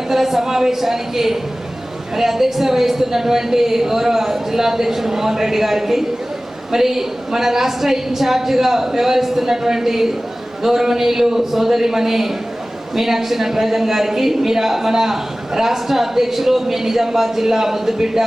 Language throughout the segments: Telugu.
కార్యకర్తల సమావేశానికి మరి అధ్యక్షత వహిస్తున్నటువంటి గౌరవ జిల్లా అధ్యక్షుడు మోహన్ రెడ్డి గారికి మరి మన రాష్ట్ర ఇన్ఛార్జిగా వ్యవహరిస్తున్నటువంటి గౌరవనీయులు సోదరిమణి మీనాక్షి నటరాజన్ గారికి మీరా మన రాష్ట్ర అధ్యక్షులు మీ నిజామాబాద్ జిల్లా ముద్దుబిడ్డ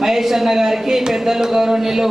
మహేష్ అన్న గారికి పెద్దలు గౌరవనీయులు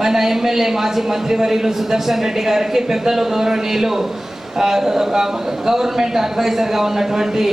మన ఎమ్మెల్యే మాజీ మంత్రివర్యులు సుదర్శన్ రెడ్డి గారికి పెద్దలు గౌరవనీయులు గవర్నమెంట్ అడ్వైజర్గా ఉన్నటువంటి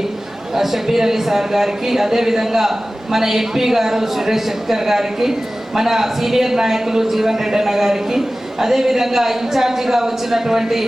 షబీర్ అలీ సార్ గారికి అదేవిధంగా మన ఎంపీ గారు సురేష్ శెట్కర్ గారికి మన సీనియర్ నాయకులు జీవన్ రెడ్డి అన్న గారికి అదేవిధంగా ఇన్ఛార్జిగా వచ్చినటువంటి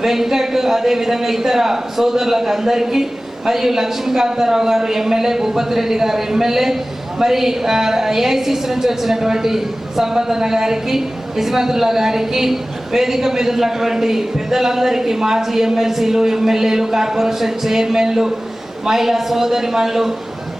వెంకట్ అదేవిధంగా ఇతర సోదరులకు అందరికీ మరియు లక్ష్మీకాంతారావు గారు ఎమ్మెల్యే భూపతి రెడ్డి గారు ఎమ్మెల్యే మరి ఏఐసిసి నుంచి వచ్చినటువంటి సంపదన్న గారికి ఇస్మతుల్లా గారికి వేదిక మీద ఉన్నటువంటి పెద్దలందరికీ మాజీ ఎమ్మెల్సీలు ఎమ్మెల్యేలు కార్పొరేషన్ చైర్మన్లు మహిళా సోదరిమణులు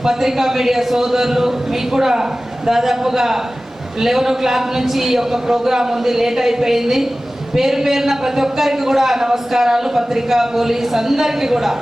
పత్రికా మీడియా సోదరులు మీకు కూడా దాదాపుగా లెవెన్ ఓ క్లాక్ నుంచి ఈ యొక్క ప్రోగ్రాం ఉంది లేట్ అయిపోయింది. పేరు పేరున ప్రతి ఒక్కరికి కూడా నమస్కారాలు పత్రికా పోలీస్ అందరికీ కూడా.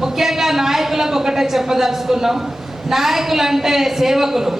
ముఖ్యంగా నాయకులకు ఒకటే చెప్పదలుచుకున్నాం. నాయకులు అంటే సేవకులు.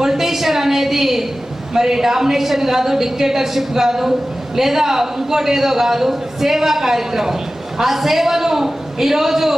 పొలిటీషియన్ అనేది మరి డామినేషన్ కాదు డిక్టేటర్షిప్ కాదు లేదా ఇంకోటి ఏదో కాదు సేవా కార్యక్రమం. ఆ సేవను ఈరోజు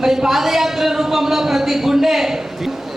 మరి పాదయాత్ర రూపంలో ప్రతి గుండె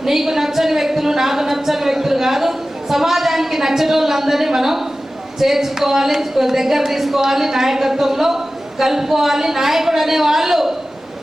నీకు నచ్చని వ్యక్తులు నాకు నచ్చని వ్యక్తులు కాదు సమాజానికి నచ్చటోళ్ళందరినీ మనం చేర్చుకోవాలి దగ్గర తీసుకోవాలి నాయకత్వంలో కలుపుకోవాలి. నాయకుడు అనే వాళ్ళు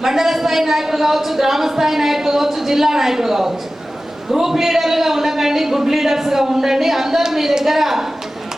మండల స్థాయి నాయకుడు కావచ్చు గ్రామ స్థాయి నాయకుడు కావచ్చు జిల్లా నాయకుడు కావచ్చు. గ్రూప్ లీడర్లుగా ఉండకండి గుడ్ లీడర్స్గా ఉండండి. అందరూ మీ దగ్గర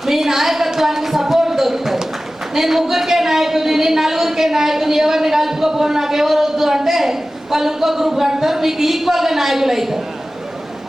మీ నాయకత్వానికి సపోర్ట్ నేను ముగ్గురికే నాయకుని నేను నలుగురికే నాయకుని ఎవరిని కలుపుకోపోను నాకు ఎవరు వద్దు అంటే వాళ్ళు ఇంకో గ్రూప్ కడతారు మీకు ఈక్వల్గా నాయకులు అవుతారు.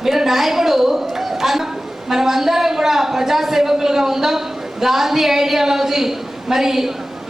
మీరు నాయకుడు మనం అందరం కూడా ప్రజాసేవకులుగా ఉందాం. గాంధీ ఐడియాలజీ మరి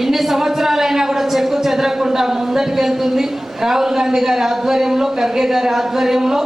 ఇన్ని సంవత్సరాలైనా కూడా చెక్కు చెదరకుండా ముందటికి వెళ్తుంది రాహుల్ గాంధీ గారి ఆధ్వర్యంలో ఖర్గే గారి ఆధ్వర్యంలో.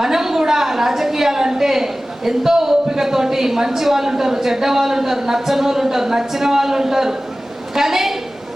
మనం కూడా రాజకీయాలంటే ఎంతో ఓపికతోటి మంచి వాళ్ళు ఉంటారు చెడ్డ వాళ్ళు ఉంటారు నచ్చని వాళ్ళు ఉంటారు నచ్చిన వాళ్ళు ఉంటారు. కానీ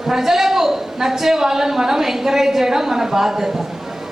ప్రజలకు నచ్చే వాళ్ళను మనం ఎంకరేజ్ చేయడం మన బాధ్యత.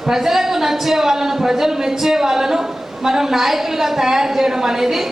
ప్రజలకు నచ్చే వాళ్ళను ప్రజలు మెచ్చే వాళ్ళను మనం నాయకులుగా తయారు చేయడం అనేది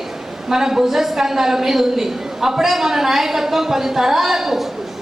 మన భుజస్కంధాల మీద ఉంది. అప్పుడే మన నాయకత్వం పది తరాలకు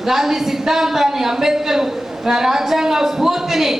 గాంధీ సిద్ధాంతాన్ని అంబేద్కర్ రాజ్యాంగ స్ఫూర్తిని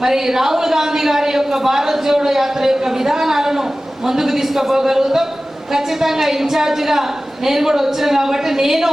మరి రాహుల్ గాంధీ గారి యొక్క భారత్ జోడో యాత్ర యొక్క విధానాలను ముందుకు తీసుకుపోగలుగుతాం. ఖచ్చితంగా ఇన్ఛార్జిగా నేను కూడా వచ్చిన కాబట్టి నేను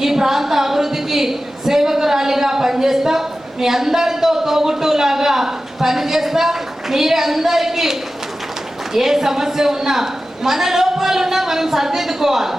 ఈ ప్రాంత అభివృద్ధికి సేవకురాలిగా పనిచేస్తా. మీ అందరితో తోబుట్టులాగా పనిచేస్తా. మీరే అందరికీ ఏ సమస్య ఉన్నా మన లోపాలున్నా మనం సర్దిద్దుకోవాలి.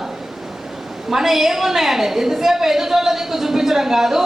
మన ఏమున్నాయనేది. ఎంతసేపు ఎదుటోళ్ళ దిక్కు చూపించడం కాదు.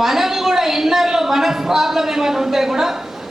మనం కూడా ఇన్నర్లో మన ప్రాబ్లం ఏమైనా ఉంటే కూడా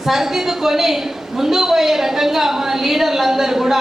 సరిదిద్దుకొని ముందుకు పోయే రకంగా మన లీడర్లందరూ కూడా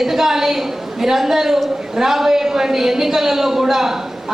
ఎదగాలి. మీరందరూ రాబోయేటువంటి ఎన్నికలలో కూడా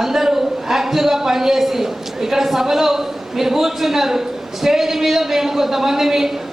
అందరూ యాక్టివ్గా పనిచేసి ఇక్కడ సభలో మీరు కూర్చున్నారు. స్టేజ్ మీద మేము కొంతమంది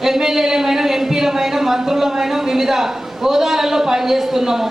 ఎమ్మెల్యేలమైన ఎంపీలమైన మంత్రులమైన వివిధ హోదాలలో పనిచేస్తున్నాము.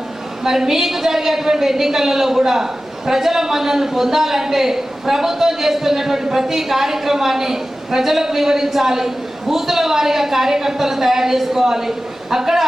మరి మీకు జరిగేటువంటి ఎన్నికలలో కూడా ప్రజల మన్నను పొందాలంటే ప్రభుత్వం చేస్తున్నటువంటి ప్రతి కార్యక్రమాన్ని ప్రజలకు వివరించాలి. బూతుల వారిగా కార్యకర్తలు తయారు చేసుకోవాలి. అక్కడ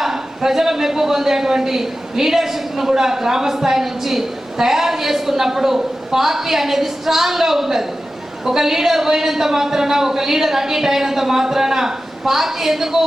ప్రజల మెప్పు పొందేటువంటి లీడర్షిప్ను కూడా గ్రామ స్థాయి నుంచి తయారు చేసుకున్నప్పుడు పార్టీ అనేది స్ట్రాంగ్గా ఉంటుంది. ఒక లీడర్ పోయినంత మాత్రాన ఒక లీడర్ అడిట్ అయినంత మాత్రాన పార్టీ ఎందుకు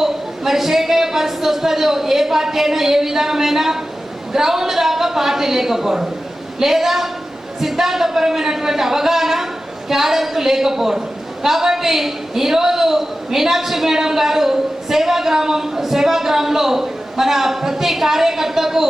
మరి షేక్ అయ్యే పరిస్థితి వస్తుందో ఏ పార్టీ అయినా ఏ విధానమైనా గ్రౌండ్ దాకా పార్టీ లేకపోవడం. లేదా సిద్ధాంతపరమైనటువంటి అవగాహన క్యాడర్కు లేకపోవడం. కాబట్టి ఈరోజు మీనాక్షి మేడం గారు సేవాగ్రామం సేవాగ్రామంలో మన ప్రతి కార్యకర్తకు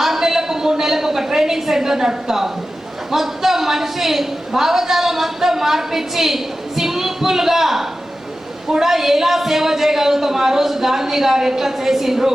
ఆరు నెలలకు మూడు నెలలకు ఒక ట్రైనింగ్ సెంటర్ నడుపుతా ఉంది. మొత్తం మనిషి భావజాలం మొత్తం మార్పించి సింపుల్గా కూడా ఎలా సేవ చేయగలుగుతాం? ఆ రోజు గాంధీ గారు ఎట్లా చేసిండ్రు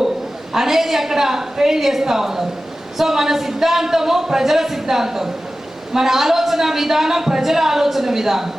అనేది అక్కడ ట్రైన్ చేస్తూ ఉన్నారు. సో మన సిద్ధాంతము ప్రజల సిద్ధాంతం. మన ఆలోచన విధానం ప్రజల ఆలోచన విధానం.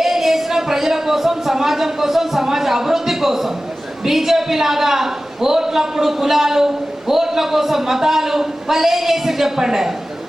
ఏం చేసినా ప్రజల కోసం సమాజం కోసం సమాజ అభివృద్ధి కోసం. బీజేపీ లాగా ఓట్లప్పుడు కులాలు ఓట్ల కోసం మతాలు వాళ్ళు ఏం చేసి చెప్పండి.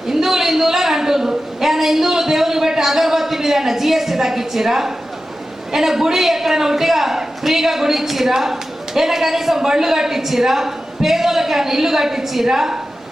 హిందువులు హిందువులు అని అంటున్నారు ఏమైనా హిందువులు దేవుని పెట్టి అగరబత్తి మీద ఏమైనా జిఎస్టీ తగ్గించిరా ఏమైనా గుడి ఎక్కడైనా ఒకటిగా ఫ్రీగా గుడి ఇచ్చిరా ఏమైనా కనీసం బళ్ళు కట్టించిరా పేదోళ్ళకి ఏమైనా ఇల్లు కట్టించిరా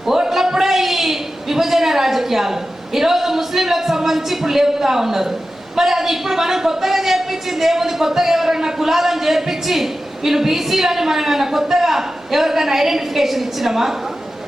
ఓట్లప్పుడే ఈ విభజన రాజకీయాలు. ఈరోజు ముస్లింలకు సంబంధించి ఇప్పుడు లేపుతా ఉన్నారు. మరి అది ఇప్పుడు మనం కొత్తగా చేర్పించింది ఏముంది? కొత్తగా ఎవరైనా కులాలను చేర్పించి వీళ్ళు బీసీలని మనం ఏమైనా కొత్తగా ఎవరికైనా ఐడెంటిఫికేషన్ ఇచ్చినామా?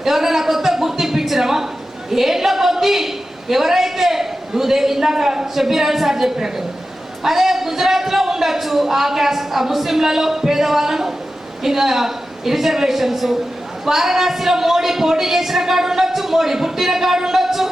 ఎవరైనా కొత్త గుర్తింపు ఇచ్చినామా ఏళ్ళ కొద్ది ఎవరైతే నువ్వు ఇందాక షబీర్ సార్ చెప్పినట్టు అదే గుజరాత్లో ఉండొచ్చు ఆ క్యాస్ట్ ఆ ముస్లింలలో పేదవాళ్ళను రిజర్వేషన్స్ వారణాసిలో మోడీ పోటీ చేసిన కాడు ఉండొచ్చు మోడీ పుట్టిన కాడు ఉండొచ్చు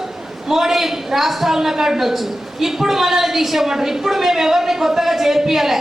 మోడీ రాష్ట్రాలు ఉన్న కాడు ఉండొచ్చు. ఇప్పుడు మనల్ని తీసేయమంటారు. ఇప్పుడు మేము ఎవరిని కొత్తగా చేర్పియలే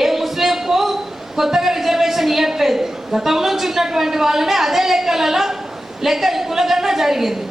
ఏ ముస్లింకు కొత్తగా రిజర్వేషన్ ఇవ్వట్లేదు గతం నుంచి ఉన్నటువంటి వాళ్ళనే అదే లెక్కలలో లెక్క కులగన్న జరిగింది.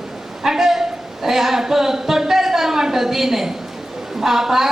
అంటే తొట్టరితనం అంటారు దీన్నే.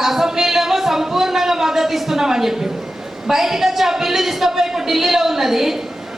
అసెంబ్లీలో సంపూర్ణంగా మద్దతు ఇస్తున్నామని చెప్పి బయటికి వచ్చి ఆ బిల్లు తీసుకుపోయి ఇప్పుడు ఢిల్లీలో ఉన్నది.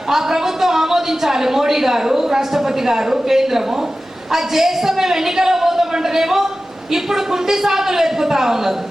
ఆ ప్రభుత్వం ఆమోదించాలి. మోడీ గారు రాష్ట్రపతి గారు కేంద్రము. అది చేస్తే మేము ఎన్నికల్లో పోతామంటేనేమో ఇప్పుడు కుంటి సాకులు వెతుకుతా ఉన్నారు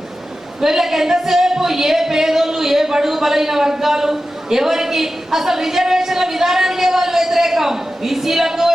వీళ్ళకి ఎంతసేపు ఏ పేదోళ్ళు ఏ బడుగు బలైన వర్గాలు ఎవరికి? అసలు రిజర్వేషన్ల విధానానికే వాళ్ళు వ్యతిరేకం. బీసీలకు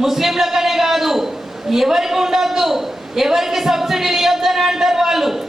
ముస్లింలకనే కాదు. ఎవరికి ఉండొద్దు. ఎవరికి సబ్సిడీలు ఇవ్వద్దని అంటారు వాళ్ళు.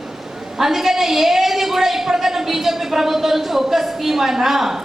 అందుకనే ఏది కూడా ఇప్పటికన్నా బీజేపీ ప్రభుత్వం నుంచి ఒక్క స్కీమ్ అయినా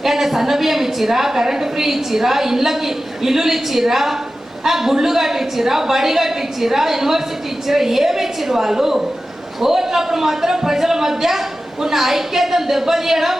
ఏదైనా సన్నబియ్యం ఇచ్చిరా కరెంటు ఫ్రీ ఇచ్చిరా ఇళ్ళకి ఇల్లులు ఇచ్చిరా గుళ్ళు కట్టించిరా బడి కట్టించిరా యూనివర్సిటీ ఇచ్చిరా ఏమి ఇచ్చిరు వాళ్ళు? ఓట్లప్పుడు మాత్రం ప్రజల మధ్య ఉన్న ఐక్యతను దెబ్బతీయడం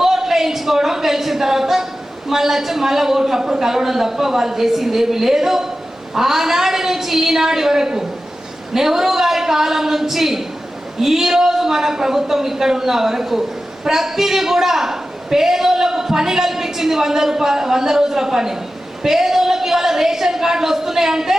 ఓట్లు వేయించుకోవడం గెలిచిన తర్వాత మళ్ళీ వచ్చి మళ్ళీ ఓట్లప్పుడు కలవడం తప్ప వాళ్ళు చేసింది ఏమీ లేదు. ఆనాటి నుంచి ఈనాటి వరకు నెహ్రూ గారి కాలం నుంచి ఈరోజు మన ప్రభుత్వం ఇక్కడ ఉన్న వరకు ప్రతిదీ కూడా పేదోళ్ళకు పని కల్పించింది వంద రూపాయల వంద రోజుల పని. పేదోళ్ళకి ఇవాళ రేషన్ కార్డులు వస్తున్నాయంటే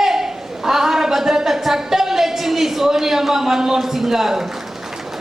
ఆహార భద్రత చట్టం తెచ్చింది సోనియమ్మ మన్మోహన్ సింగ్ గారు.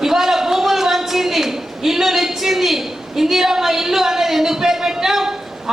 ఇవాళ భూములు వంచింది ఇల్లులు ఇచ్చింది ఇందిరమ్మ ఇల్లు అనేది ఎందుకు పేరు పెట్టినాం?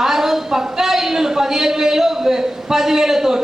ఆ రోజు పక్కా ఇల్లులు పదిహేను వేలు పదివేల తోట.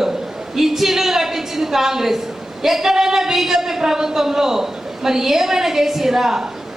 ఇచ్చి ఇల్లులు కట్టించింది కాంగ్రెస్. ఎక్కడైనా బీజేపీ ప్రభుత్వంలో మరి ఏమైనా చేసిరా?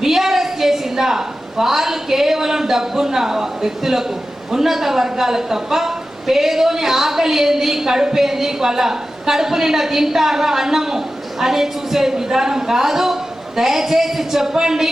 బీఆర్ఎస్ చేసిందా? వాళ్ళు కేవలం డబ్బున్న వ్యక్తులకు ఉన్నత వర్గాలకు తప్ప పేదోని ఆకలి ఏంది కడుపు ఏంది వాళ్ళ కడుపు నిండా తింటారా అన్నము అనే చూసే విధానం కాదు. దయచేసి చెప్పండి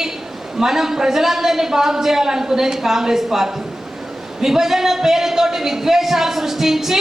మనం ప్రజలందరినీ బాగు చేయాలనుకునేది కాంగ్రెస్ పార్టీ. విభజన పేరుతోటి విద్వేషాలు సృష్టించి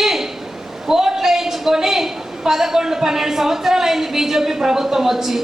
కోట్లు వేయించుకొని పదకొండు పన్నెండు సంవత్సరాలు అయింది బీజేపీ ప్రభుత్వం వచ్చి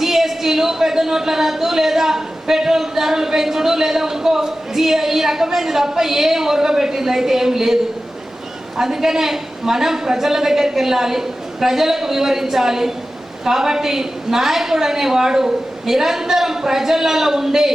జిఎస్టీలు పెద్ద నోట్ల రద్దు లేదా పెట్రోల్ ధరలు పెంచుడు లేదా ఇంకో జి ఈ రకమైన తప్ప ఏం ఉరగబెట్టింది అయితే ఏం లేదు. అందుకనే మనం ప్రజల దగ్గరికి వెళ్ళాలి ప్రజలకు వివరించాలి. కాబట్టి నాయకుడు అనేవాడు నిరంతరం ప్రజలలో ఉండే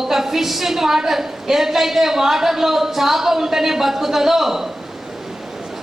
ఒక ఫిష్ వాటర్ ఎట్లయితే వాటర్లో చాప ఉంటేనే బతుకుతుందో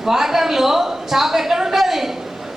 వాటర్లో చాప ఎక్కడ ఉంటుంది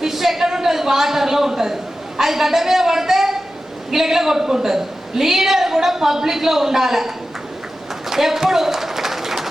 ఫిష్ ఎక్కడ ఉంటుంది వాటర్లో ఉంటుంది. అది గడ్డ మీద పడితే గిలగిల కొట్టుకుంటుంది. లీడర్ కూడా పబ్లిక్లో ఉండాలి. ఎప్పుడు?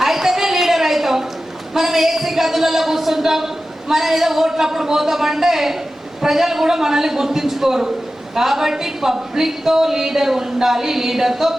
అయితేనే లీడర్ అవుతాం మనం ఏసీ గదులలో కూర్చుంటాం. మనం ఏదో ఓట్లప్పుడు పోతామంటే ప్రజలు కూడా మనల్ని గుర్తించుకోరు. కాబట్టి పబ్లిక్తో లీడర్ ఉండాలి. లీడర్తో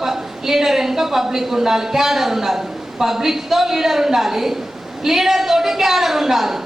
లీడర్ వెనుక పబ్లిక్ ఉండాలి. క్యాడర్ ఉండాలి. పబ్లిక్తో లీడర్ ఉండాలి. లీడర్ తోటి క్యాడర్ ఉండాలి.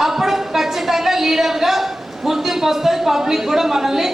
అప్పుడు ఖచ్చితంగా లీడర్గా గుర్తింపు వస్తుంది పబ్లిక్ కూడా మనల్ని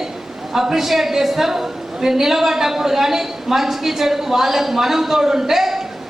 అప్రిషియేట్ చేస్తారు. మీరు నిలబడ్డప్పుడు కానీ మంచికి చెడుకు వాళ్ళకు మనం తోడుంటే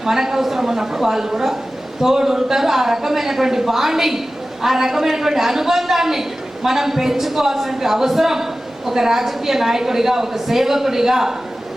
మనకు అవసరం ఉన్నప్పుడు వాళ్ళు కూడా తోడు ఉంటారు ఆ రకమైనటువంటి బాండింగ్ ఆ రకమైనటువంటి అనుబంధాన్ని మనం పెంచుకోవాల్సిన అవసరం ఒక రాజకీయ నాయకుడిగా ఒక సేవకుడిగా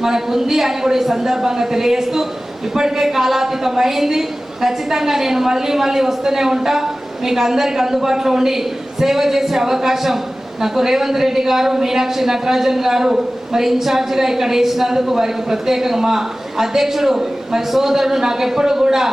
మనకు ఉంది అని కూడా ఈ సందర్భంగా తెలియజేస్తూ ఇప్పటికే కాలాతీతమైంది. ఖచ్చితంగా నేను మళ్ళీ మళ్ళీ వస్తూనే ఉంటా. మీకు అందరికి అందుబాటులో ఉండి సేవ చేసే అవకాశం నాకు రేవంత్ రెడ్డి గారు మీనాక్షి నటరాజన్ గారు మరి ఇన్ఛార్జిగా ఇక్కడ వేసినందుకు వారికి ప్రత్యేకంగా మా అధ్యక్షుడు మరి సోదరుడు నాకు ఎప్పుడు కూడా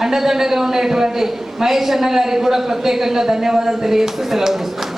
అండదండగా ఉండేటువంటి మహేష్ అన్న గారికి కూడా ప్రత్యేకంగా ధన్యవాదాలు తెలియజేస్తూ సెలవు